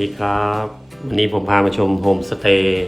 ดีครับ วันนี้ผมพามาชมโฮมสเตย์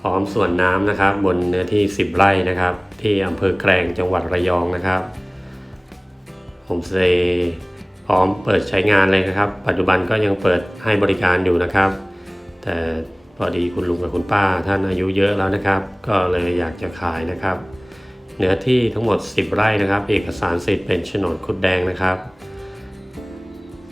พร้อมสวนน้ำนะครับ บนเนื้อที่ 10 ไร่นะครับ ที่อำเภอแกลงจังหวัดระยองนะครับโฮมสเตย์พร้อมเปิดใช้งานเลยนะครับ ปัจจุบันก็ยังเปิดให้บริการอยู่นะครับ แต่พอดีคุณลุงกับคุณป้าท่านอายุเยอะแล้วนะครับ ก็เลยอยากจะขายนะครับ เนื้อที่ทั้งหมด 10 ไร่นะครับ เอกสารสิทธิ์เป็นโฉนดคุดแดงนะครับ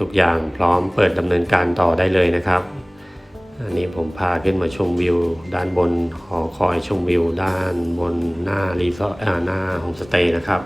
ทุกอย่างพร้อมเปิดดำเนินการต่อได้เลยนะครับ อันนี้ผมพาขึ้นมาชมวิว ด้านบนหอคอยชมวิว ด้านบนหน้ารีสอร์ทหน้าโฮมสเตย์นะครับ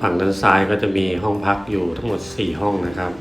ฝั่งด้านซ้ายก็จะมีห้องพักอยู่ทั้งหมด 4 ห้องนะครับ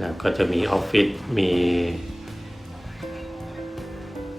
แล้วก็จะมีออฟฟิศมี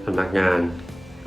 สำนักงาน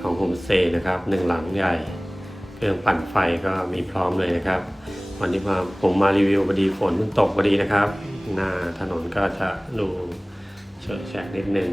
ของโฮมสเตย์นะครับหนึ่งหลังใหญ่ เครื่องปั่นไฟก็มีพร้อมเลยนะครับ วันนี้มาผมมารีวิวพอดีฝนเพิ่งตกพอดีนะครับ หน้าถนนก็จะดูเฉอะแฉะนิดนึง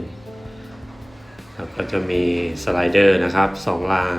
แล้วก็จะมีสไลเดอร์นะครับสองราง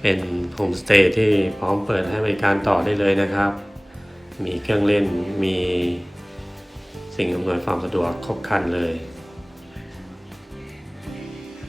เป็นโฮมสเตย์ที่พร้อมเปิดให้บริการต่อได้เลยนะครับ มีเครื่องเล่นมีสิ่งอำนวยความสะดวกครบครันเลย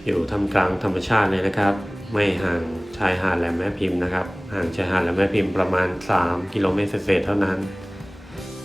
อยู่ทำกลางธรรมชาติเลยนะครับ ไม่ห่างชายหาดแหลมแม่พิมพ์นะครับ ห่างชายหาดแหลมแม่พิมพ์ประมาณ 3 กิโลเมตรเศษเท่านั้น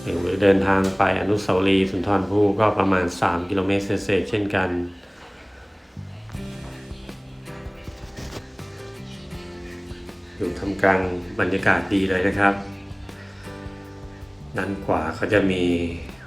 หรือเดินทางไปอนุสาวรีย์สุนทรภู่ก็ประมาณ 3 กิโลเมตรเศษเช่นกัน อยู่ทำกลางบรรยากาศดีเลยนะครับ ด้านขวาเขาจะมี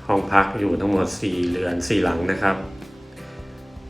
ห้องพักอยู่ทั้งหมด 4 เรือน 4 หลังนะครับ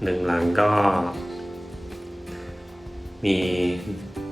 หนึ่งหลังก็ มี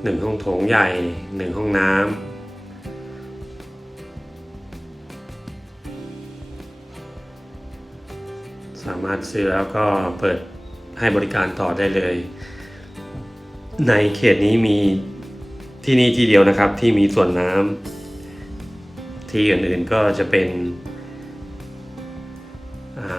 หนึ่งห้องโถงใหญ่หนึ่งห้องน้ำสามารถซื้อแล้วก็เปิดให้บริการต่อได้เลย ในเขตนี้มีที่นี่ที่เดียวนะครับที่มีส่วนน้ำที่อื่นๆก็จะเป็น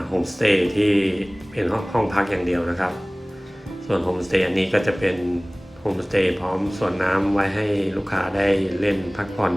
โฮมสเตย์ที่เป็นห้องห้องพักอย่างเดียวนะครับ ส่วนโฮมสเตย์อันนี้ก็จะเป็น โฮมสเตย์พร้อมสวนน้ำไว้ให้ลูกค้าได้เล่นพักผ่อน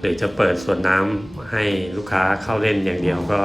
หรือจะเปิดสวนน้ำให้ลูกค้าเข้าเล่นอย่างเดียวก็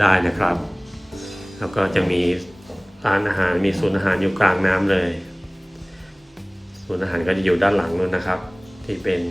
ได้นะครับ แล้วก็จะมีร้านอาหารมีศูนย์อาหารอยู่กลางน้ำเลยศูนย์อาหารก็จะอยู่ด้านหลังนู้นนะครับ ที่เป็น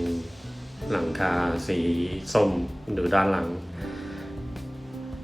หลังคาสีส้มอยู่ด้านหลัง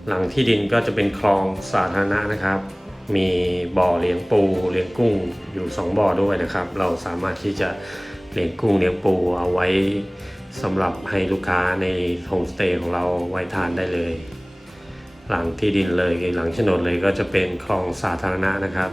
หลังที่ดินก็จะเป็นคลองสาธารณะนะครับ มีบ่อเลี้ยงปูเลี้ยงกุ้งอยู่ 2 บ่อด้วยนะครับ เราสามารถที่จะเลี้ยงกุ้งเลี้ยงปูเอาไว้สำหรับให้ลูกค้าในโฮมสเตย์ของเราไว้ทานได้เลย หลังที่ดินเลยหลังโฉนดเลยก็จะเป็นคลองสาธารณะนะครับ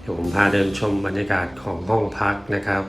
เดี๋ยวผมพาเดินชมบรรยากาศของห้องพักนะครับ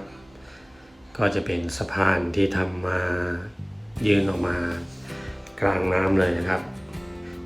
ก็จะเป็นสะพานที่ทำมายื่นออกมากลางน้ำเลยนะครับ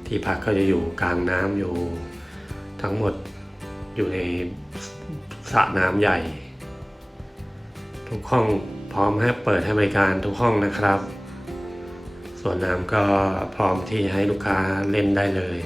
ที่พักก็จะอยู่กลางน้ำอยู่ทั้งหมดอยู่ในสระน้ำใหญ่ ทุกห้องพร้อมให้เปิดให้บริการทุกห้องนะครับ ส่วนน้ำก็พร้อมที่ให้ลูกค้าเล่นได้เลย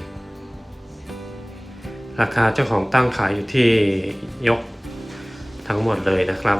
ราคาเจ้าของตั้งขายอยู่ที่ยกทั้งหมดเลยนะครับ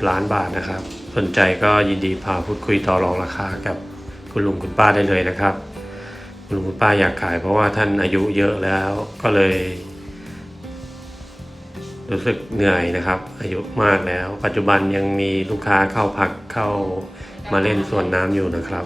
40 ล้านบาทนะครับ สนใจก็ยินดีพาพูดคุยต่อรองราคากับคุณลุงคุณป้าได้เลยนะครับ คุณลุงป้าอยากขายเพราะว่าท่านอายุเยอะแล้วก็เลย รู้สึกเหนื่อยนะครับ อายุมากแล้ว ปัจจุบันยังมีลูกค้าเข้าพักเข้ามาเล่นสวนน้ำอยู่นะครับ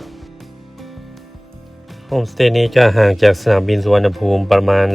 โฮมสเตย์นี้จะห่างจากสนามบินสุวรรณภูมิประมาณ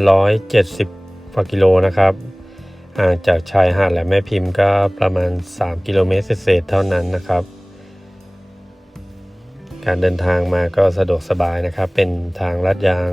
170กว่ากิโลนะครับ ห่างจากชายหาดและแม่พิมพ์ก็ประมาณ 3 กิโลเมตรเศษเท่านั้นนะครับ การเดินทางมาก็สะดวกสบายนะครับ เป็นทางลัดยาง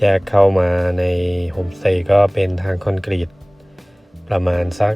แยกเข้ามาในโฮมสเตย์ก็เป็นทางคอนกรีต ประมาณสัก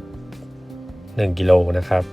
1 กิโลนะครับ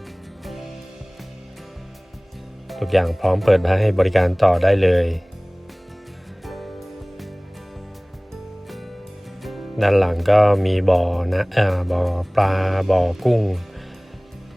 ทุกอย่างพร้อมเปิดให้บริการต่อได้เลยด้านหลังก็มีบ่อนะอ่าบ่อปลาบ่อกุ้ง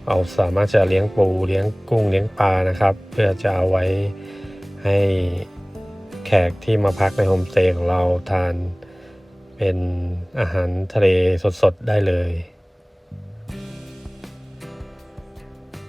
เราสามารถจะเลี้ยงปูเลี้ยงกุ้งเลี้ยงปลานะครับ เพื่อจะเอาไว้ให้แขกที่มาพักในโฮมสเตย์ของเราทานเป็นอาหารทะเลสดๆได้เลย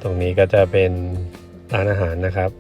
ตรงนี้ก็จะเป็นร้านอาหารนะครับ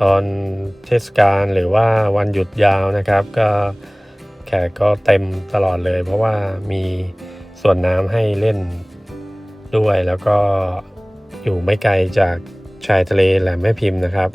ตอนเทศกาลหรือว่าวันหยุดยาวนะครับ ก็แขกก็เต็มตลอดเลย เพราะว่ามีส่วนน้ำให้เล่นด้วย แล้วก็อยู่ไม่ไกลจากชายทะเลแหลมแม่พิมพ์นะครับ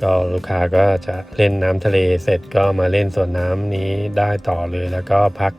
ก็ลูกค้าก็จะเล่นน้ำทะเลเสร็จก็มาเล่นส่วนน้ำนี้ได้ต่อเลย แล้วก็พัก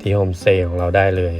ที่โฮมสเตย์ของเราได้เลย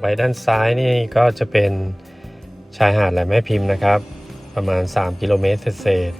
ไปด้านซ้ายนี่ก็จะเป็นชายหาดแหลมแม่พิมพ์นะครับ ประมาณ 3 กิโลเมตรเศษ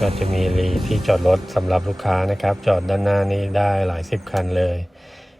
ก็จะมีรีที่จอดรถสำหรับลูกค้านะครับ จอดด้านหน้านี่ได้หลายสิบคันเลย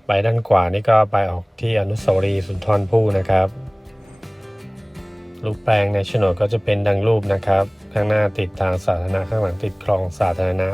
ไปด้านขวานี่ก็ไปออกที่อนุสาวรีย์สุนทรภู่นะครับ รูปแปลงในโฉนดก็จะเป็นดังรูปนะครับ ข้างหน้าติดทางสาธารณะข้างหลังติดคลองสาธารณะ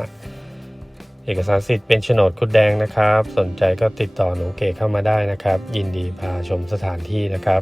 เอกสารสิทธิ์เป็นโฉนดคุดแดงนะครับ สนใจก็ติดต่อหนูเก๋เข้ามาได้นะครับ ยินดีพาชมสถานที่นะครับ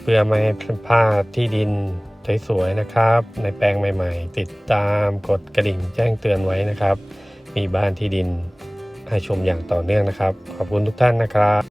เพื่อไม่ให้พลาดที่ดินสวยๆนะครับ ในแปลงใหม่ ๆ ติดตามกดกระดิ่งแจ้งเตือนไว้นะครับ มีบ้านที่ดินให้ชมอย่างต่อเนื่องนะครับ ขอบคุณทุกท่านนะครับ